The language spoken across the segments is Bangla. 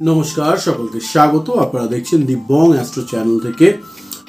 নমস্কার সকলকে স্বাগত। আপনারা দেখছেন দি বং অ্যাস্ট্রো চ্যানেল থেকে।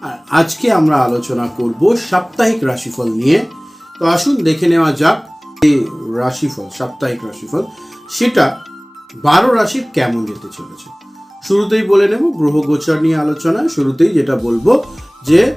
আর আজকে আমরা আলোচনা করব সাপ্তাহিক রাশিফল নিয়ে। তো আসুন দেখে নেওয়া যাক এই রাশিফল সাপ্তাহিক রাশিফল সেটা বারো রাশির কেমন যেতে চলেছে। শুরুতেই বলে নেব গ্রহ গোচর নিয়ে আলোচনা। শুরুতেই যেটা বলব যে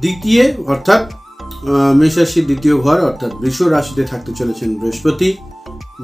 দ্বিতীয় অর্থাৎ আহ, মেষ রাশির দ্বিতীয় ঘর অর্থাৎ বৃষ রাশিতে থাকতে চলেছেন বৃহস্পতি।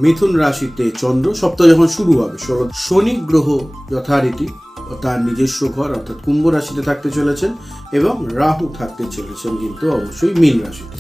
মিথুন রাশিতে চন্দ্র, সপ্তাহ যখন শুরু হবে শনি গ্রহ যথারীতি তার নিজস্ব ঘর, অর্থাৎ কুম্ভ রাশিতে থাকতে চলেছেন এবং রাহু থাকতে চলেছেন কিন্তু অবশ্যই মীন রাশিতে।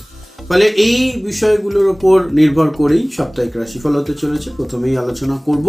ফলে এই বিষয়গুলোর ওপর নির্ভর করেই সাপ্তাহিক রাশিফল হতে চলেছে। প্রথমেই আলোচনা করব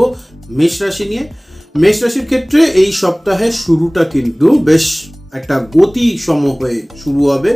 মেষ রাশি নিয়ে। মেষ রাশির ক্ষেত্রে এই সপ্তাহের শুরুটা কিন্তু বেশ একটা গতি সম হয়ে শুরু হবে।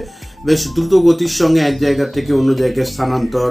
বেশ দ্রুত গতির সঙ্গে এক জায়গা থেকে অন্য জায়গায় স্থানান্তর,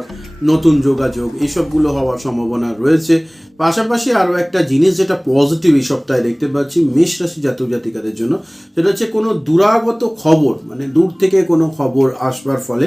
নতুন যোগাযোগ, এসবগুলো হওয়ার সম্ভাবনা রয়েছে। পাশাপাশি আরও একটা জিনিস যেটা পজিটিভ এই সপ্তাহে দেখতে পাচ্ছি, মেষ রাশি জাতক জাতিকাদের জন্য, সেটা হচ্ছে কোনো দুরাগত খবর মানে দূর থেকে কোনো খবর আসবার ফলে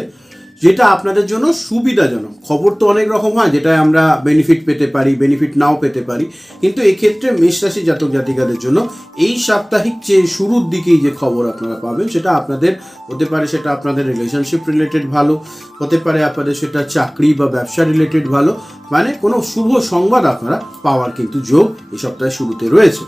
যেটা আপনাদের জন্য সুবিধাজনক। খবর তো অনেক রকম হয় যেটা আমরা বেনিফিট পেতে পারি বেনিফিট নাও পেতে পারি। কিন্তু এক্ষেত্রে মেষ রাশি জাতক জাতিকাদের জন্য এই সাপ্তাহিক যে শুরুর দিকেই যে খবর আপনারা পাবেন, সেটা আপনাদের হতে পারে সেটা আপনাদের রিলেশনশিপ রিলেটেড ভালো, হতে পারে আপনাদের সেটা চাকরি বা ব্যবসা রিলেটেড ভালো মানে কোনো শুভ সংবাদ আপনারা পাওয়ার কিন্তু যোগ এই সপ্তাহের শুরুতে রয়েছে।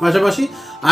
পাশাপাশি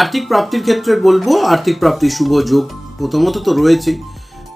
আর্থিক প্রাপ্তির ক্ষেত্রে বলব, আর্থিক প্রাপ্তির শুভ যোগ প্রথমত তো রয়েছেই।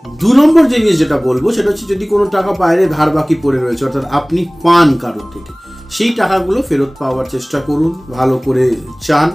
দু নম্বর জিনিস যেটা বলব, সেটা হচ্ছে যদি কোনো টাকা বাইরে ধার বাকি পড়ে রয়েছে, অর্থাৎ আপনি পান কারোর থেকে, সেই টাকাগুলো ফেরত পাওয়ার চেষ্টা করুন, ভালো করে চান।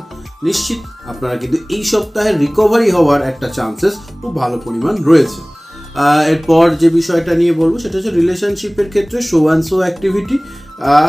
নিশ্চিত আপনারা কিন্তু এই সপ্তাহে রিকভারি হওয়ার একটা চান্সেস খুব ভালো পরিমাণ রয়েছে। এরপর যে বিষয়টা নিয়ে বলব, সেটা হচ্ছে রিলেশনশিপের ক্ষেত্রে শো অ্যান্ড শো অ্যাক্টিভিটি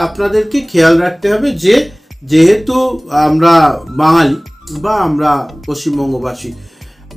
আপনাদেরকে খেয়াল রাখতে হবে যে, যেহেতু আমরা বাঙালি বা আমরা পশ্চিমবঙ্গবাসী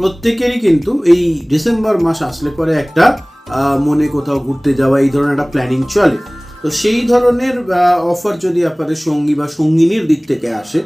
প্রত্যেকেরই কিন্তু এই ডিসেম্বর মাস আসলে পরে একটা মনে কোথাও ঘুরতে যাওয়া, এই ধরনের একটা প্ল্যানিং চলে। তো সেই ধরনের অফার যদি আপনাদের সঙ্গী বা সঙ্গিনীর দিক থেকে আসে,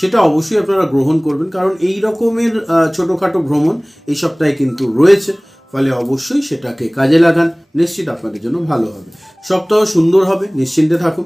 সেটা অবশ্যই আপনারা গ্রহণ করবেন। কারণ এই রকমের ছোটোখাটো ভ্রমণ এই সপ্তাহে কিন্তু রয়েছে। ফলে অবশ্যই সেটাকে কাজে লাগান। নিশ্চিত আপনাদের জন্য ভালো হবে। সপ্তাহ সুন্দর হবে, নিশ্চিন্তে থাকুন।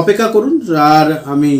অপেক্ষা করুন। আর আমি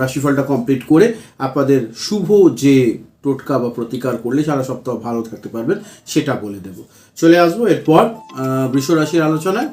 রাশিফলটা কমপ্লিট করে আপনাদের শুভ যে টোটকা বা প্রতিকার করলে সারা সপ্তাহ ভালো থাকতে পারবেন, সেটা বলে দেব। চলে আসব এরপর বৃষরাশির বৃষ রাশির আলোচনায়।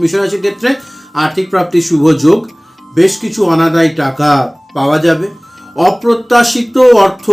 বৃষরাশির ক্ষেত্রে আর্থিক প্রাপ্তির শুভ যোগ, বেশ কিছু অনাদায়ী টাকা পাওয়া যাবে। অপ্রত্যাশিত অর্থ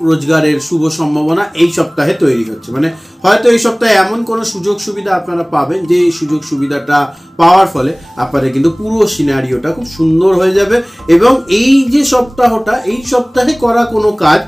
রোজগারের শুভ সম্ভাবনা এই সপ্তাহে তৈরি হচ্ছে। মানে হয়তো এই সপ্তাহে এমন কোনো সুযোগ সুবিধা আপনারা পাবেন যে এই সুযোগ সুবিধাটা পাওয়ার ফলে আপনাদের কিন্তু পুরো সিনারিওটা খুব সুন্দর হয়ে যাবে এবং এই যে সপ্তাহটা, এই সপ্তাহে করা কোনো কাজ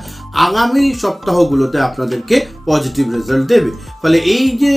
আগামী সপ্তাহগুলোতে আপনাদেরকে পজিটিভ রেজাল্ট দেবে। ফলে এই যে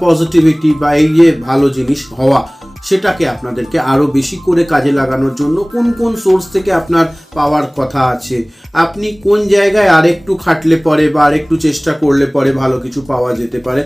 পজিটিভিটি বা এই যে ভালো জিনিস হওয়া সেটাকে আপনাদেরকে আরও বেশি করে কাজে লাগানোর জন্য কোন কোন সোর্স থেকে আপনার পাওয়ার কথা আছে। আপনি কোন জায়গায় আরেকটু খাটলে পরে বা আরেকটু চেষ্টা করলে পরে ভালো কিছু পাওয়া যেতে পারে,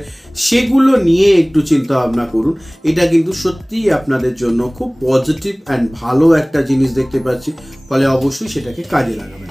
সেগুলো নিয়ে একটু চিন্তা ভাবনা করুন। এটা কিন্তু সত্যিই আপনাদের জন্য খুব পজিটিভ অ্যান্ড ভালো একটা জিনিস দেখতে পাচ্ছি, ফলে অবশ্যই সেটাকে কাজে লাগাবেন।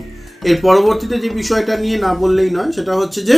এর পরবর্তীতে যে বিষয়টা নিয়ে না বললেই নয়, সেটা হচ্ছে যে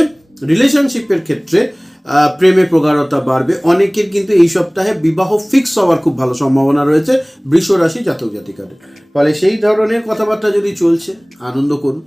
রিলেশনশিপের ক্ষেত্রে প্রেমে প্রগাঢ়তা বাড়বে। অনেকের কিন্তু এই সপ্তাহে বিবাহ ফিক্স হওয়ার খুব ভালো সম্ভাবনা রয়েছে বৃষ রাশি জাতক জাতিকাদের। ফলে সেই ধরনের কথাবার্তা যদি চলছে, আনন্দ করুন।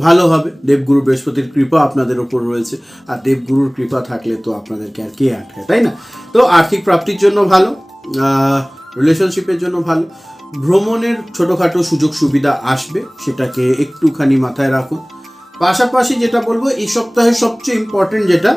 ভালো হবে। দেবগুরু বৃহস্পতির কৃপা আপনাদের ওপর রয়েছে। আর দেবগুরুর কৃপা থাকলে তো আপনাদেরকে আর কে আটকায়, তাই না? তো আর্থিক প্রাপ্তির জন্য ভালো রিলেশনশিপের জন্য ভালো। ভ্রমণের ছোটোখাটো সুযোগ সুবিধা আসবে, সেটাকে একটুখানি মাথায় রাখুন। পাশাপাশি যেটা বলব, এই সপ্তাহে সবচেয়ে ইম্পর্টেন্ট যেটা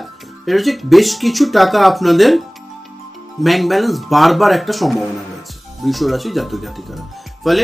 এটা হচ্ছে বেশ কিছু টাকা আপনাদের ব্যাংক ব্যালেন্স বারবার একটা সম্ভাবনা রয়েছে, বৃষ রাশি জাতক জাতিকারা। ফলে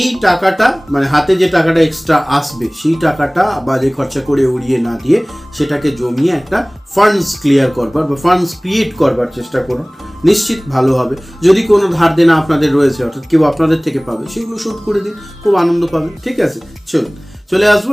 এই টাকাটা মানে হাতে যে টাকাটা এক্সট্রা আসবে, সেই টাকাটা বাজে খরচা করে উড়িয়ে না দিয়ে সেটাকে জমিয়ে একটা ফান্ডস ক্লিয়ার করবার বা ফান্ডস ক্রিয়েট করবার চেষ্টা করুন। নিশ্চিত ভালো হবে। যদি কোনো ধার দেনা আপনাদের রয়েছে, অর্থাৎ কেউ আপনাদের থেকে পাবে, সেগুলো শোধ করে দিন, খুব আনন্দ পাবেন, ঠিক আছে? চলুন, চলে আসব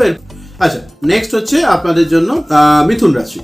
আচ্ছা নেক্সট হচ্ছে আপনাদের জন্য মিথুন রাশি।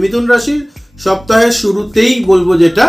মিথুন রাশির সপ্তাহের শুরুতেই বলব যেটা,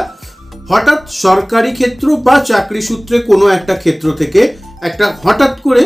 হঠাৎ সরকারি ক্ষেত্র বা চাকরি সূত্রে কোনো একটা ক্ষেত্র থেকে একটা হঠাৎ করে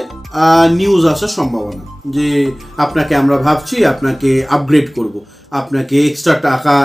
নিউজ আসার সম্ভাবনা যে আপনাকে আমরা ভাবছি, আপনাকে আপগ্রেড করব, আপনাকে এক্সট্রা টাকা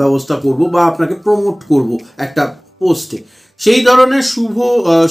ব্যবস্থা করব বা আপনাকে প্রমোট করব একটা পোস্টে সেই ধরনের শুভ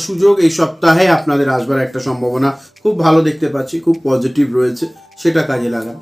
সুযোগ এই সপ্তাহে আপনাদের আসবার একটা সম্ভাবনা। খুব ভালো দেখতে পাচ্ছি, খুব পজিটিভ রয়েছে, সেটা কাজে লাগান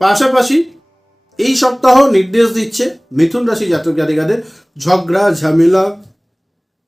পাশাপাশি এই সপ্তাহ নির্দেশ দিচ্ছে মিথুন রাশি জাতক জাতিকাদের ঝগড়া, ঝামেলা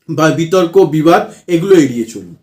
বা বিতর্ক, বিবাদ, এগুলো এড়িয়ে চলুন।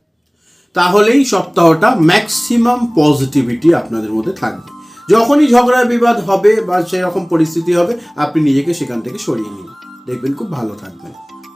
তাহলেই সপ্তাহটা ম্যাক্সিমাম পজিটিভিটি আপনাদের মধ্যে থাকবে। যখনই ঝগড়া, বিবাদ হবে বা সেরকম পরিস্থিতি হবে, আপনি নিজেকে সেখান থেকে সরিয়ে নিন। দেখবেন খুব ভালো থাকবেন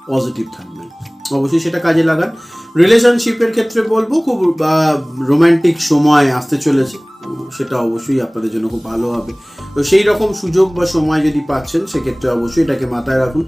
পজিটিভ থাকবেন। অবশ্যই সেটা কাজে লাগান। রিলেশনশিপের ক্ষেত্রে বলব, খুব রোমান্টিক সময় আসতে চলেছে। সেটা অবশ্যই আপনাদের জন্য খুব ভালো হবে। তো সেই রকম সুযোগ বা সময় যদি পাচ্ছেন, সেক্ষেত্রে অবশ্যই এটাকে মাথায় রাখুন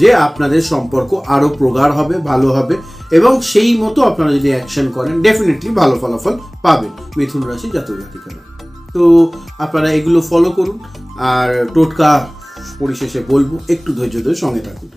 যে আপনাদের সম্পর্ক আরও প্রগাঢ় হবে, ভালো হবে এবং সেই মতো আপনারা যদি অ্যাকশন করেন ডেফিনেটলি ভালো ফলাফল পাবেন মিথুন রাশি জাতিকারা। তো আপনারা এগুলো ফলো করুন আর টোটকা পরিশেষে বলব, একটু ধৈর্য ধরে সঙ্গে থাকুন।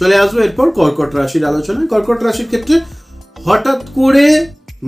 চলে আসব এরপর কর্কট রাশির আলোচনায়। কর্কট রাশির ক্ষেত্রে হঠাৎ করে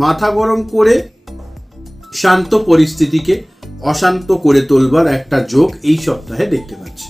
মাথা গরম করে শান্ত পরিস্থিতিকে অশান্ত করে তোলবার একটা যোগ এই সপ্তাহে দেখতে পাচ্ছি।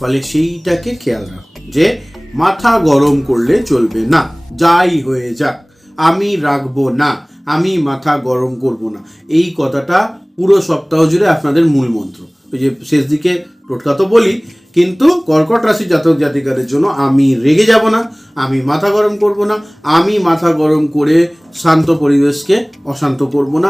ফলে সেইটাকে খেয়াল রাখুন যে, মাথা গরম করলে চলবে না। যাই হয়ে যাক, আমি রাখব না, আমি মাথা গরম করব না। এই কথাটা পুরো সপ্তাহ জুড়ে আপনাদের মূল মন্ত্র। ওই যে শেষ দিকে টোটকা তো বলি, কিন্তু কর্কট রাশি জাতক জাতিকাদের জন্য আমি রেগে যাব না, আমি মাথা গরম করব না, আমি মাথা গরম করে শান্ত পরিবেশকে অশান্ত করব না,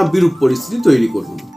বিরূপ পরিস্থিতি তৈরি করব না।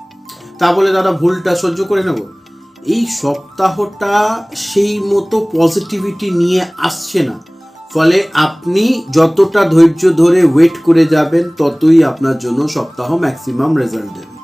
তা বলে দাদা ভুলটা সহ্য করে নেব? এই সপ্তাহটা সেই মতো পজিটিভিটি নিয়ে আসছে না। ফলে আপনি যতটা ধৈর্য ধরে ওয়েট করে যাবেন, ততই আপনার জন্য সপ্তাহ ম্যাক্সিমাম রেজাল্ট দেবে।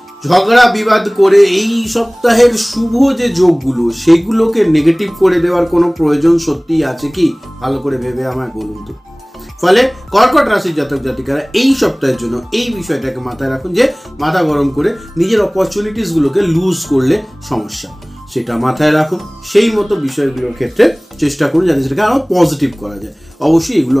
ঝগড়া বিবাদ করে এই সপ্তাহের শুভ যে যোগগুলো, সেগুলোকে নেগেটিভ করে দেওয়ার কোনো প্রয়োজন সত্যিই আছে কি? ভালো করে ভেবে আমায় বলুন তো। ফলে কর্কট রাশির জাতক জাতিকারা এই সপ্তাহের জন্য এই বিষয়টাকে মাথায় রাখুন যে মাথা গরম করে নিজের অপরচুনিটিসগুলোকে লুজ করলে সমস্যা। সেটা মাথায় রাখুন। সেই মতো বিষয়গুলোর ক্ষেত্রে চেষ্টা করুন যাতে সেটাকে আরও পজিটিভ করা যায়। অবশ্যই এগুলো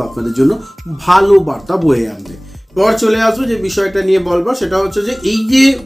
আপনাদের জন্য ভালো বার্তা বয়ে আনবে। পর চলে আসব যে বিষয়টা নিয়ে বলব, সেটা হচ্ছে যে এই যে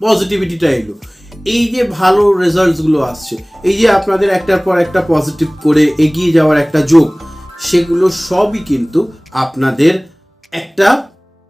পজিটিভিটিটা এলো, এই যে ভালো রেজাল্টসগুলো আসছে, এই যে আপনাদের একটার পর একটা পজিটিভ করে এগিয়ে যাওয়ার একটা যোগ সেগুলো সবই কিন্তু আপনাদের একটা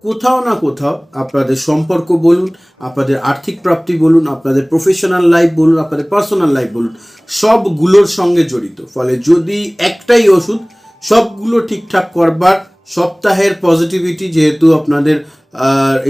কোথাও না কোথাও আপনাদের সম্পর্ক বলুন, আপনাদের আর্থিক প্রাপ্তি বলুন, আপনাদের প্রফেশনাল লাইফ বলুন, আপনাদের পার্সোনাল লাইফ বলুন, সবগুলোর সঙ্গে জড়িত। ফলে যদি একটাই ওষুধ সবগুলো ঠিকঠাক করবার সপ্তাহের পজিটিভিটি যেহেতু আপনাদের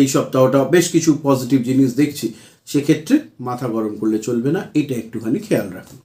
এই সপ্তাহটা বেশ কিছু পজিটিভ জিনিস দেখছি, সেক্ষেত্রে মাথা গরম করলে চলবে না, এটা একটুখানি খেয়াল রাখুন।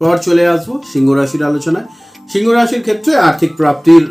পর চলে আসব সিংহ রাশির আলোচনায়। সিংহ রাশির ক্ষেত্রে আর্থিক প্রাপ্তির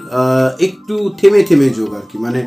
একটু থেমে থেমে যোগ আর কি। মানে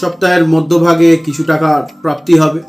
সপ্তাহের মধ্যভাগে কিছু টাকা প্রাপ্তি হবে,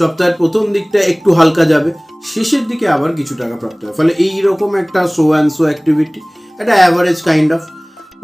সপ্তাহের প্রথম দিকটা একটু হালকা যাবে, শেষের দিকে আবার কিছু টাকা প্রাপ্তি হবে। ফলে এইরকম একটা শো অ্যান্ড শো অ্যাক্টিভিটি একটা অ্যাভারেজ কাইন্ড অফ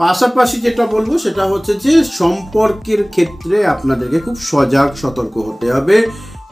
পাশাপাশি যেটা বলব, সেটা হচ্ছে যে সম্পর্কের ক্ষেত্রে আপনাদেরকে খুব সজাগ, সতর্ক হতে হবে।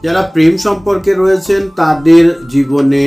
যারা প্রেম সম্পর্কে রয়েছেন, তাদের জীবনে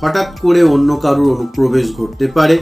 হঠাৎ করে অন্য কারোর অনুপ্রবেশ ঘটতে পারে।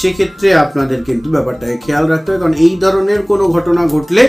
সেক্ষেত্রে আপনাদের কিন্তু ব্যাপারটাকে খেয়াল রাখতে হবে, কারণ এই ধরনের কোনো ঘটনা ঘটলে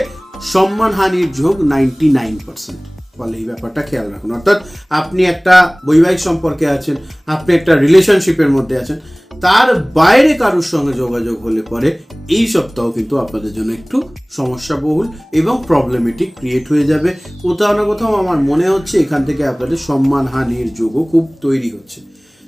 সম্মানহানির যোগ নাইনটি নাইন পার্সেন্ট ফলে এই ব্যাপারটা খেয়াল রাখুন। অর্থাৎ আপনি একটা বৈবাহিক সম্পর্কে আছেন, আপনি একটা রিলেশনশিপের মধ্যে আছেন, তার বাইরে কারোর সঙ্গে যোগাযোগ হলে পরে এই সপ্তাহ কিন্তু আপনাদের জন্য একটু সমস্যাবহুল এবং প্রবলেমেটিক ক্রিয়েট হয়ে যাবে। কোথাও না কোথাও আমার মনে হচ্ছে এখান থেকে আপনাদের সম্মানহানির যোগও খুব তৈরি হচ্ছে।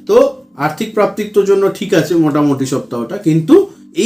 তো আর্থিক প্রাপ্তির তো জন্য ঠিক আছে মোটামুটি সপ্তাহটা, কিন্তু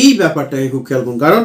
এই ব্যাপারটাকে খুব খেয়াল করুন, কারণ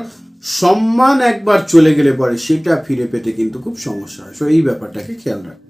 সম্মান একবার চলে গেলে পরে সেটা ফিরে পেতে কিন্তু খুব সমস্যা হয়। সো এই ব্যাপারটাকে খেয়াল রাখুন।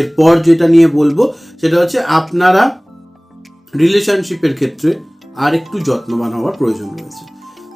এরপর যেটা নিয়ে বলব, সেটা হচ্ছে আপনারা রিলেশনশিপের ক্ষেত্রে আর একটু যত্নবান হওয়ার প্রয়োজন রয়েছে।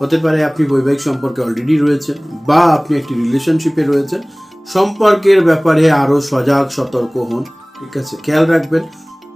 হতে পারে আপনি বৈবাহিক সম্পর্কে অলরেডি রয়েছেন বা আপনি একটি রিলেশনশিপে রয়েছেন। সম্পর্কের ব্যাপারে আরও সজাগ, সতর্ক হন, ঠিক আছে? খেয়াল রাখবেন।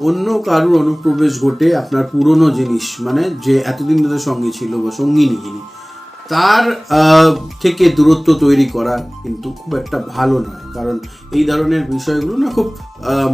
অন্য কারোর অনুপ্রবেশ ঘটে আপনার পুরনো জিনিস মানে যে এতদিন ধরে সঙ্গে ছিল বা সঙ্গিনী যিনি তার থেকে দূরত্ব তৈরি করা কিন্তু খুব একটা ভালো নয়। কারণ এই ধরনের বিষয়গুলো না খুব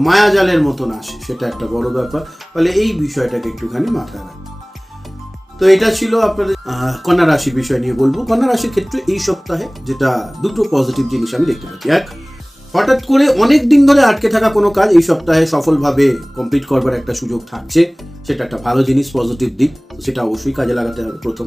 মায়াজালের মতন আসে, সেটা একটা বড় ব্যাপার। ফলে এই বিষয়টাকে একটুখানি মাথায় রাখুন। তো এটা ছিল আপনাদের কন্যা রাশির বিষয় নিয়ে বলব। কন্যা রাশির ক্ষেত্রে এই সপ্তাহে যেটা দুটো পজিটিভ জিনিস আমি দেখতে পাচ্ছি। এক হঠাৎ করে অনেক দিন ধরে আটকে থাকা কোনো কাজ এই সপ্তাহে সফলভাবে কমপ্লিট করবার একটা সুযোগ থাকছে। সেটা একটা ভালো জিনিস পজিটিভ দিক, সেটা অবশ্যই কাজে লাগাতে হবে প্রথম।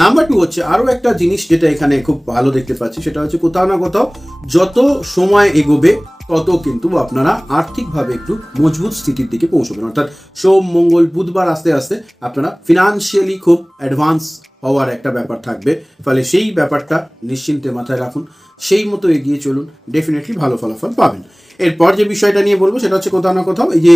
নাম্বার টু হচ্ছে আরও একটা জিনিস যেটা এখানে খুব ভালো দেখতে পাচ্ছি, সেটা হচ্ছে কোথাও না কোথাও যত সময় এগোবে, তত কিন্তু আপনারা আর্থিকভাবে একটু মজবুত স্থিতির দিকে পৌঁছবেন। অর্থাৎ সোম, মঙ্গল, বুধবার আস্তে আস্তে আপনারা ফিনান্সিয়ালি খুব অ্যাডভান্স হওয়ার একটা ব্যাপার থাকবে। ফলে সেই ব্যাপারটা নিশ্চিন্তে মাথায় রাখুন। সেই মতো এগিয়ে চলুন। ডেফিনেটলি ভালো ফলাফল পাবেন। এরপর যে বিষয়টা নিয়ে বলব, সেটা হচ্ছে কোথাও না কোথাও এই যে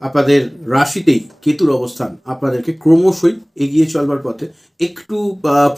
আপনাদের রাশিতেই কেতুর অবস্থান আপনাদেরকে ক্রমশই এগিয়ে চলবার পথে একটু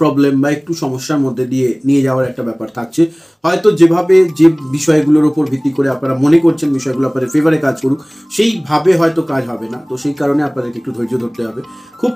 প্রবলেম বা একটু সমস্যার মধ্যে দিয়ে নিয়ে যাওয়ার একটা ব্যাপার থাকছে। হয়তো যেভাবে যে বিষয়গুলোর উপর ভিত্তি করে আপনারা মনে করছেন বিষয়গুলো আপনাদের ফেভারে কাজ করুক, সেইভাবে হয়তো কাজ হবে না। তো সেই কারণে আপনাদেরকে একটু ধৈর্য ধরতে হবে। খুব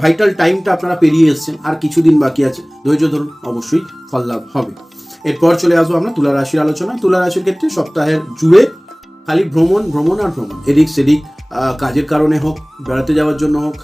ভাইটাল টাইমটা আপনারা পেরিয়ে এসছেন, আর কিছুদিন বাকি আছে। ধৈর্য ধরুন, অবশ্যই ফল লাভ হবে। এরপর চলে আসব আমরা তুলা রাশির আলোচনা তুলা রাশির ক্ষেত্রে সপ্তাহের জুড়ে খালি ভ্রমণ ভ্রমণ আর ভ্রমণ। এদিক সেদিক কাজের কারণে হোক, বেড়াতে যাওয়ার জন্য হোক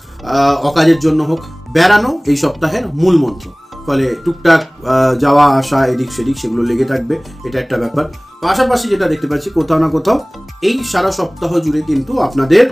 অকাজের জন্য হোক, বেড়ানো এই সপ্তাহের মূল মন্ত্র। ফলে টুকটাক যাওয়া, আসা, এদিক সেদিক সেগুলো লেগে থাকবে, এটা একটা ব্যাপার। পাশাপাশি যেটা দেখতে পাচ্ছি, কোথাও না কোথাও এই সারা সপ্তাহ জুড়ে কিন্তু আপনাদের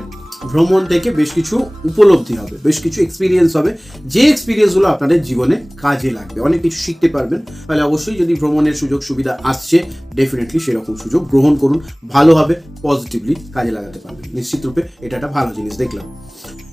ভ্রমণ থেকে বেশ কিছু উপলব্ধি হবে, বেশ কিছু এক্সপিরিয়েন্স হবে। যে এক্সপিরিয়েন্সগুলো আপনাদের জীবনে কাজে লাগবে, অনেক কিছু শিখতে পারবেন। তাহলে অবশ্যই যদি ভ্রমণের সুযোগ সুবিধা আসছে ডেফিনেটলি সেরকম সুযোগ গ্রহণ করুন। ভালোভাবে পজিটিভলি কাজে লাগাতে পারবেন। নিশ্চিত রূপে এটা একটা ভালো জিনিস দেখলাম।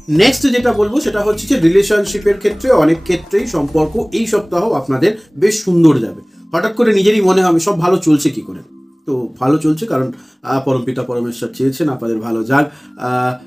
নেক্সট যেটা বলব, সেটা হচ্ছে যে রিলেশনশিপের ক্ষেত্রে অনেক ক্ষেত্রেই সম্পর্ক এই সপ্তাহ আপনাদের বেশ সুন্দর যাবে। হঠাৎ করে নিজেরই মনে হবে, সব ভালো চলছে কি করে? তো ভালো চলছে কারণ আহ, পরমপিতা পরমেশ্বর চেয়েছেন আপনাদের ভালো যাক।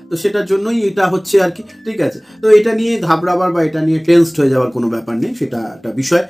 তো সেটার জন্যই এটা হচ্ছে আর কি ঠিক আছে? তো এটা নিয়ে ঘাবড়াবার বা এটা নিয়ে টেন্সড হয়ে যাওয়ার কোনো ব্যাপার নেই সেটা একটা বিষয়।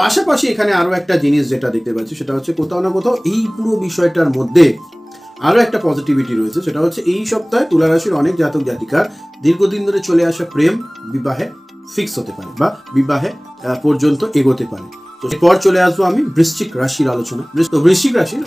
পাশাপাশি এখানে আরও একটা জিনিস যেটা দেখতে পাচ্ছি সেটা হচ্ছে কোথাও না কোথাও এই পুরো বিষয়টার মধ্যে আরও একটা পজিটিভিটি রয়েছে সেটা হচ্ছে এই সপ্তাহে তুলা রাশির অনেক জাতক জাতিকার দীর্ঘদিন ধরে চলে আসা প্রেম বিবাহে ফিক্স হতে পারে বা বিবাহে পর্যন্ত এগোতে পারে। তো এরপর চলে আসব আমি বৃশ্চিক রাশির আলোচনা। তো বৃশ্চিক রাশির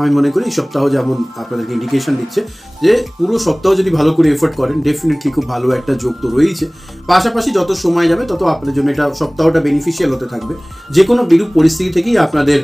আমি মনে করি এই সপ্তাহ যেমন আপনাদেরকে ইন্ডিকেশন দিচ্ছে, যে পুরো সপ্তাহ যদি ভালো করে এফোর্ট করেন ডেফিনেটলি খুব ভালো একটা যোগ তো রয়েছে পাশাপাশি যত সময় যাবে, তত আপনাদের জন্য এটা সপ্তাহটা বেনিফিশিয়াল হতে থাকবে। যে কোনো বিরূপ পরিস্থিতি থেকেই আপনাদের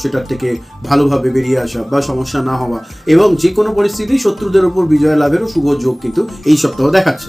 সেটার থেকে ভালোভাবে বেরিয়ে আসা বা সমস্যা না হওয়া এবং যে কোনো পরিস্থিতি শত্রুদের উপর বিজয় লাভেরও শুভ যোগ কিন্তু এই সপ্তাহ দেখাচ্ছে।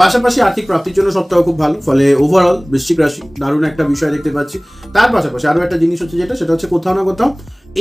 পাশাপাশি আর্থিক প্রাপ্তির জন্য সপ্তাহ খুব ভালো, ফলে ওভারঅল বৃশ্চিক রাশি দারুণ একটা বিষয় দেখতে পাচ্ছি। তার পাশাপাশি আরও একটা জিনিস হচ্ছে যেটা, সেটা হচ্ছে কোথাও না কোথাও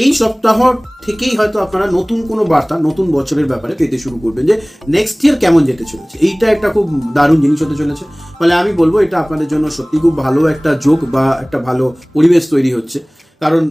এই সপ্তাহ থেকেই হয়তো আপনারা নতুন কোনো বার্তা, নতুন বছরের ব্যাপারে পেতে শুরু করবেন যে নেক্সট ইয়ার কেমন যেতে চলেছে। এইটা একটা খুব দারুণ জিনিস হতে চলেছে। ফলে আমি বলব এটা আপনাদের জন্য সত্যি খুব ভালো একটা যোগ বা একটা ভালো পরিবেশ তৈরি হচ্ছে। কারণ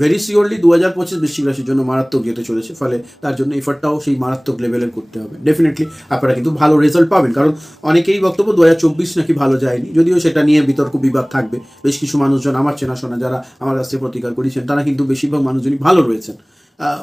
ভেরি সিওরলি দু হাজার পঁচিশ বৃশ্চিক রাশির জন্য মারাত্মক যেতে চলেছে, ফলে তার জন্য এফার্টটাও সেই মারাত্মক লেভেলের করতে হবে। ডেফিনেটলি আপনারা কিন্তু ভালো রেজাল্ট পাবেন, কারণ অনেকেই বক্তব্য দু হাজার চব্বিশ নাকি ভালো যায়নি, যদিও সেটা নিয়ে বিতর্ক, বিবাদ থাকবে। বেশ কিছু মানুষজন আমার চেনাশোনা যারা আমার কাছ থেকে প্রতিকার করেছেন, তারা কিন্তু বেশিরভাগ মানুষজনই ভালো রয়েছেন।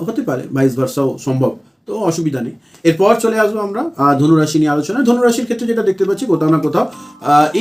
হতে পারে ভাইস ভার্সাও সম্ভব। তো অসুবিধা নেই। এরপর চলে আসব আমরা ধনুরাশি নিয়ে আলোচনা ধনুরাশির ক্ষেত্রে যেটা দেখতে পাচ্ছি, কোথাও না কোথাও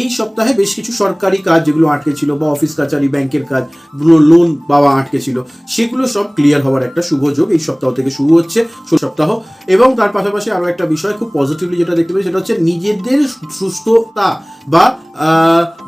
এই সপ্তাহে বেশ কিছু সরকারি কাজ যেগুলো আটকে ছিল, বা অফিস কাচারি, ব্যাংকের কাজ লোন পাওয়া আটকে ছিল, সেগুলো সব ক্লিয়ার হওয়ার একটা শুভ যোগ এই সপ্তাহ থেকে শুরু হচ্ছে সপ্তাহ। এবং তার পাশাপাশি আরও একটা বিষয় খুব পজিটিভলি যেটা দেখতে পাচ্ছি, সেটা হচ্ছে নিজেদের সুস্থতা বা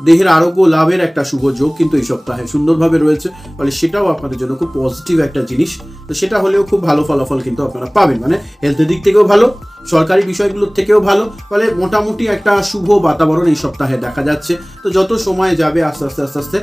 দেহের আরোগ্য লাভের একটা শুভ যোগ কিন্তু এই সপ্তাহে সুন্দরভাবে রয়েছে। ফলে সেটাও আপনাদের জন্য খুব পজিটিভ একটা জিনিস। তো সেটা হলেও খুব ভালো ফলাফল কিন্তু আপনারা পাবেন। মানে হেলথের দিক থেকেও ভালো, সরকারি বিষয়গুলোর থেকেও ভালো, ফলে মোটামুটি একটা শুভ বাতাবরণ এই সপ্তাহে দেখা যাচ্ছে। তো যত সময় যাবে আস্তে আস্তে আস্তে আস্তে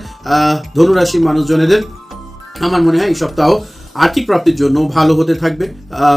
ধনুরাশির মানুষজনেদের, আমার মনে হয় এই সপ্তাহ আর্থিক প্রাপ্তির জন্য ভালো হতে থাকবে।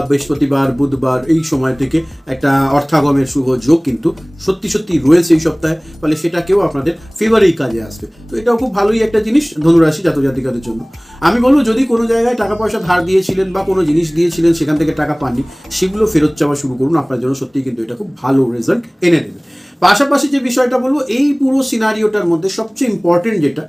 বৃহস্পতিবার, বুধবার এই সময় থেকে একটা অর্থাগমের শুভ যোগ কিন্তু সত্যি সত্যি রয়েছে এই সপ্তাহে, ফলে সেটাকেও আপনাদের ফেভারেই কাজে আসবে। তো এটাও খুব ভালোই একটা জিনিস ধনুরাশি জাতক জাতিকাদের জন্য। আমি বলব, যদি কোনো জায়গায় টাকা পয়সা ধার দিয়েছিলেন বা কোনো জিনিস দিয়েছিলেন, সেখান থেকে টাকা পাননি, সেগুলো ফেরত চাওয়া শুরু করুন, আপনার জন্য সত্যিই কিন্তু এটা খুব ভালো রেজাল্ট এনে দেবে। পাশাপাশি যে বিষয়টা বলব, এই পুরো সিনারিওটার মধ্যে সবচেয়ে ইম্পর্টেন্ট যেটা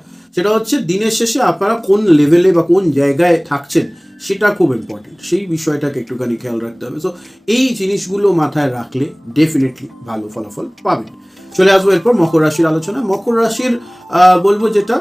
সেটা হচ্ছে দিনের শেষে আপনারা কোন লেভেলে বা কোন জায়গায় থাকছেন, সেটা খুব ইম্পর্টেন্ট সেই বিষয়টাকে একটুখানি খেয়াল রাখতে হবে। সো এই জিনিসগুলো মাথায় রাখলে ডেফিনেটলি ভালো ফলাফল পাবেন। চলে আসব এরপর মকর রাশির আলোচনা মকর রাশির বলব যেটা,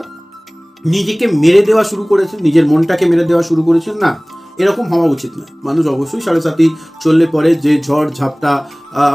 নিজেকে মেরে দেওয়া শুরু করেছেন, নিজের মনটাকে মেরে দেওয়া শুরু করেছেন, না। এরকম হওয়া উচিত নয়। মানুষ অবশ্যই সাড়ে সাতই চললে পরে যে ঝড়, ঝাপটা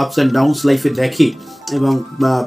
আপস অ্যান্ড ডাউনস লাইফে দেখে এবং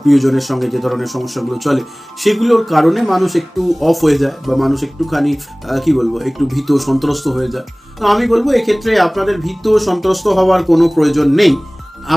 প্রিয়জনের সঙ্গে যে ধরনের সমস্যাগুলো চলে, সেগুলোর কারণে মানুষ একটু অফ হয়ে যায় বা মানুষ একটুখানি কি বলব, একটু ভীত সন্ত্রস্ত হয়ে যায়। তো আমি বলব এক্ষেত্রে আপনাদের ভীত সন্ত্রস্ত হওয়ার কোনো প্রয়োজন নেই।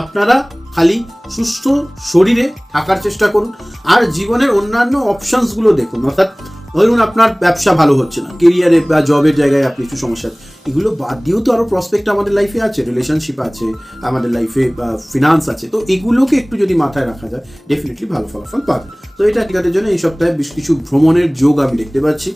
আপনারা খালি সুস্থ শরীরে থাকার চেষ্টা করুন। আর জীবনের অন্যান্য অপশনসগুলো দেখুন। অর্থাৎ ধরুন আপনার ব্যবসা ভালো হচ্ছে না কেরিয়ারে বা জবের জায়গায় আপনি একটু সমস্যা, এগুলো বাদ দিয়েও তো আরও প্রসপেক্ট আমাদের লাইফে আছে রিলেশনশিপ আছে, আমাদের লাইফে বা ফিনান্স আছে, তো এগুলোকে একটু যদি মাথায় রাখা যায় ডেফিনেটলি ভালো ফলাফল পাবেন। তো এটা ঠিকাদের জন্য এই সপ্তাহে বেশ কিছু ভ্রমণের যোগ আমি দেখতে পাচ্ছি।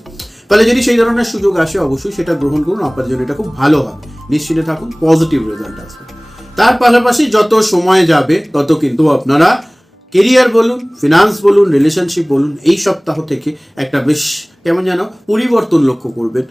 তাহলে যদি সেই ধরনের সুযোগ আসে, অবশ্যই সেটা গ্রহণ করুন আপনার জন্য এটা খুব ভালো হবে। নিশ্চিন্তে থাকুন পজিটিভ রেজাল্ট আসবে। তার পাশাপাশি যত সময় যাবে, তত কিন্তু আপনারা কেরিয়ার বলুন ফিনান্স বলুন রিলেশনশিপ বলুন, এই সপ্তাহ থেকে একটা বেশ কেমন যেন পরিবর্তন লক্ষ্য করবেন।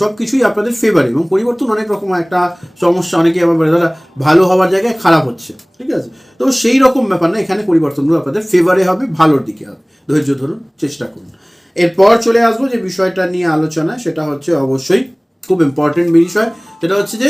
সব কিছুই আপনাদের ফেভারে এবং পরিবর্তন অনেক রকম একটা সমস্যা, অনেকে আবার দাদা, ভালো হওয়ার জায়গায় খারাপ হচ্ছে। ঠিক আছে? তো সেই রকম ব্যাপার না, এখানে পরিবর্তনগুলো আপনাদের ফেভারে হবে, ভালোর দিকে হবে। ধৈর্য ধরুন, চেষ্টা করুন। এরপর চলে আসব যে বিষয়টা নিয়ে আলোচনা সেটা হচ্ছে অবশ্যই খুব ইম্পর্টেন্ট বিষয়, সেটা হচ্ছে যে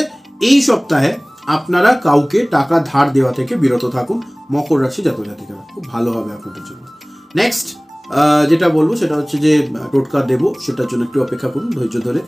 এই সপ্তাহে আপনারা কাউকে টাকা ধার দেওয়া থেকে বিরত থাকুন। মকর রাশি জাতক জাতিকারা খুব ভালো হবে আপনাদের জন্য। নেক্সট যেটা বলব সেটা হচ্ছে যে টোটকা দেবো, সেটার জন্য একটু অপেক্ষা করুন ধৈর্য ধরে।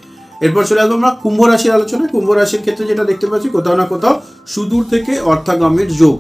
এরপর চলে আসব আমরা কুম্ভ রাশির আলোচনায়। কুম্ভ রাশির ক্ষেত্রে যেটা দেখতে পাচ্ছি, কোথাও না কোথাও সুদূর থেকে অর্থাগমের যোগ।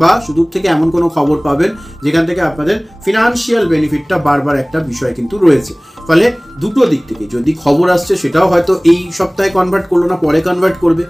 বা সুদূর থেকে এমন কোনো খবর পাবেন যেখান থেকে আপনাদের ফিনান্সিয়াল বেনিফিটটা বারবার একটা বিষয় কিন্তু রয়েছে। ফলে দুটো দিক থেকে যদি খবর আসছে সেটাও হয়তো এই সপ্তাহে কনভার্ট করল না, পরে কনভার্ট করবে।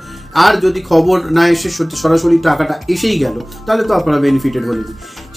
আর যদি খবর না এসে সরাসরি টাকাটা এসেই গেল, তাহলে তো আপনারা বেনিফিটেড হলেন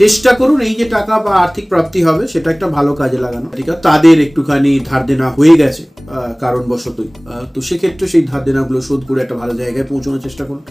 চেষ্টা করুন এই যে টাকা বা আর্থিক প্রাপ্তি হবে, সেটা একটা ভালো কাজে লাগানো। ঠিক আছে তাদের একটুখানি ধার দেনা হয়ে গেছে কারণবশতই। তো সেক্ষেত্রে সেই ধার দেনাগুলো শোধ করে একটা ভালো জায়গায় পৌঁছানোর চেষ্টা করুন।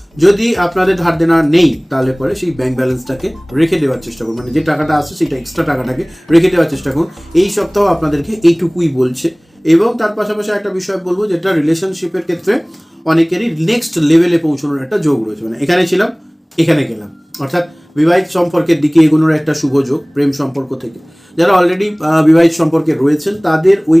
যদি আপনাদের ধার দেনা নেই, তাহলে পরে সেই ব্যাংক ব্যালেন্সটাকে রেখে দেওয়ার চেষ্টা করুন। মানে যে টাকাটা আসছে, সেটা এক্সট্রা টাকাটাকে রেখে দেওয়ার চেষ্টা করুন। এই সপ্তাহ আপনাদেরকে এইটুকুই বলছে। এবং তার পাশাপাশি একটা বিষয় বলব, যেটা রিলেশনশিপের ক্ষেত্রে অনেকেরই নেক্সট লেভেলে পৌঁছানোর একটা যোগ রয়েছে। মানে এখানে ছিলাম, এখানে গেলাম। অর্থাৎ বিবাহিত সম্পর্কের দিকে এগোনোর একটা শুভ যোগ, প্রেম সম্পর্ক থেকে। যারা অলরেডি বিবাহিত সম্পর্কে রয়েছেন, তাদের ওই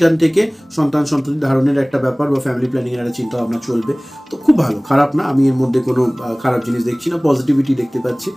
টান থেকে সন্তান সন্ততি ধারণের একটা ব্যাপার বা ফ্যামিলি প্ল্যানিংয়ের একটা চিন্তা ভাবনা চলবে। তো খুব ভালো, খারাপ না, আমি এর মধ্যে কোনো খারাপ জিনিস দেখছি না পজিটিভিটি দেখতে পাচ্ছি।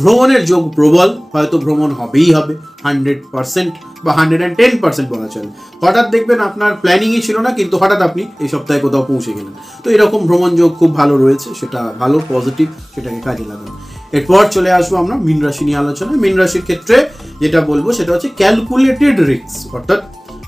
ভ্রমণের যোগ প্রবল, হয়তো ভ্রমণ হবেই হবে হান্ড্রেড পার্সেন্ট বা হান্ড্রেড অ্যান্ড টেন পার্সেন্ট বলা চলে। হঠাৎ দেখবেন আপনার প্ল্যানিংই ছিল না, কিন্তু হঠাৎ আপনি এই সপ্তাহে কোথাও পৌঁছে গেলেন। তো এরকম ভ্রমণ যোগ খুব ভালো রয়েছে, সেটা ভালো পজিটিভ সেটাকে কাজে লাগান। এরপর চলে আসব আমরা মীন রাশি নিয়ে আলোচনা মিন রাশির ক্ষেত্রে যেটা বলব সেটা হচ্ছে ক্যালকুলেটেড রিস্ক অর্থাৎ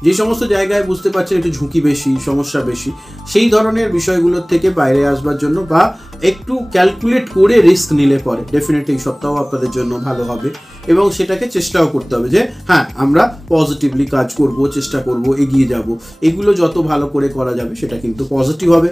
যে সমস্ত জায়গায় বুঝতে পারছেন একটু ঝুঁকি বেশি, সমস্যা বেশি, সেই ধরনের বিষয়গুলোর থেকে বাইরে আসবার জন্য বা একটু ক্যালকুলেট করে রিস্ক নিলে পরে। ডেফিনেটলি সপ্তাহ আপনাদের জন্য ভালো হবে। এবং সেটাকে চেষ্টাও করতে হবে যে হ্যাঁ আমরা পজিটিভলি কাজ করব, চেষ্টা করব, এগিয়ে যাব। এগুলো যত ভালো করে করা যাবে, সেটা কিন্তু পজিটিভ হবে।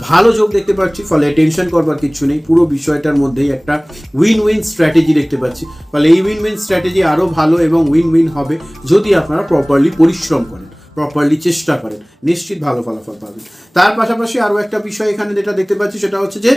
ভালো যোগ দেখতে পাচ্ছি, ফলে টেনশন করবার কিছু নেই। পুরো বিষয়টার মধ্যেই একটা উইন উইন স্ট্র্যাটেজি দেখতে পাচ্ছি। ফলে এই উইন উইন স্ট্র্যাটেজি আরও ভালো এবং উইন উইন হবে যদি আপনারা প্রপারলি পরিশ্রম করেন। প্রপারলি চেষ্টা করেন, নিশ্চিত ভালো ফলাফল পাবেন। তার পাশাপাশি আরও একটা বিষয় এখানে যেটা দেখতে পাচ্ছি, সেটা হচ্ছে যে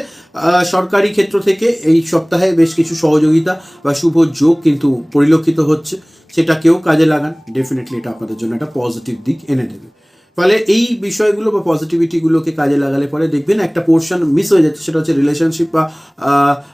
সরকারি ক্ষেত্র থেকে এই সপ্তাহে বেশ কিছু সহযোগিতা বা শুভ যোগ কিন্তু পরিলক্ষিত হচ্ছে। সেটাকেও কাজে লাগান। ডেফিনেটলি এটা আপনাদের জন্য একটা পজিটিভ দিক এনে দেবে। ফলে এই বিষয়গুলো বা পজিটিভিটিগুলোকে কাজে লাগালে পরে দেখবেন একটা পোর্শন মিস হয়ে যাচ্ছে, সেটা হচ্ছে রিলেশনশিপ বা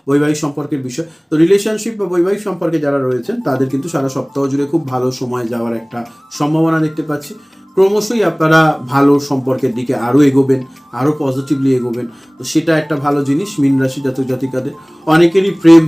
বৈবাহিক সম্পর্কের বিষয়। তো রিলেশনশিপ বা বৈবাহিক সম্পর্কে যারা রয়েছেন, তাদের কিন্তু সারা সপ্তাহ জুড়ে খুব ভালো সময় যাওয়ার একটা সম্ভাবনা দেখতে পাচ্ছি। ক্রমশই আপনারা ভালো সম্পর্কের দিকে আরও এগোবেন আরও পজিটিভলি এগোবেন। তো সেটা একটা ভালো জিনিস মীন রাশি জাতক জাতিকাদের। অনেকেরই প্রেম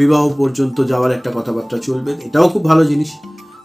বিবাহ পর্যন্ত যাওয়ার একটা কথাবার্তা চলবে। এটাও খুব ভালো জিনিস।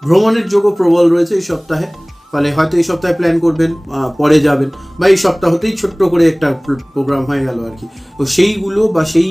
ভ্রমণের যোগও প্রবল রয়েছে এই সপ্তাহে। ফলে হয়তো এই সপ্তাহে প্ল্যান করবেন পরে যাবেন, বা এই সপ্তাহতেই ছোট্ট করে একটা প্রোগ্রাম হয়ে গেল আর কি। তো সেইগুলো বা সেই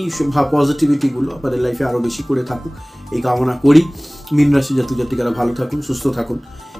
পজিটিভিটিগুলো আপনাদের লাইফে আরও বেশি করে থাকুক। এই কামনা করি। মীন রাশি জাতক জাতিকারা ভালো থাকুন, সুস্থ থাকুন।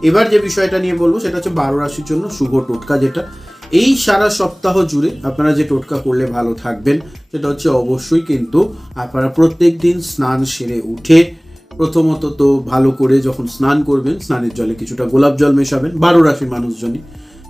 এবার যে বিষয়টা নিয়ে বলব, সেটা হচ্ছে বারো রাশির জন্য শুভ টোটকা যেটা। এই সারা সপ্তাহ জুড়ে আপনারা যে টোটকা করলে ভালো থাকবেন, সেটা হচ্ছে অবশ্যই কিন্তু আপনারা প্রত্যেক দিন স্নান সেরে উঠে প্রথমত তো ভালো করে যখন স্নান করবেন, স্নানের জলে কিছুটা গোলাপ জল মেশাবেন, বারো রাশির মানুষজনই।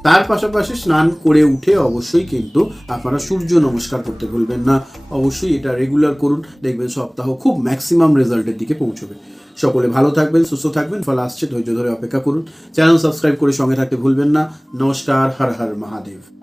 তার পাশাপাশি স্নান করে উঠে অবশ্যই কিন্তু আপনারা সূর্য নমস্কার করতে ভুলবেন না। অবশ্যই এটা রেগুলার করুন, দেখবেন সপ্তাহ খুব ম্যাক্সিমাম রেজাল্টের দিকে পৌঁছবে। সকলে ভালো থাকবেন, সুস্থ থাকবেন, ফলে আসছে, ধৈর্য ধরে অপেক্ষা করুন। চ্যানেল সাবস্ক্রাইব করে সঙ্গে থাকতে ভুলবেন না। নমস্কার, হর হর মহাদেব।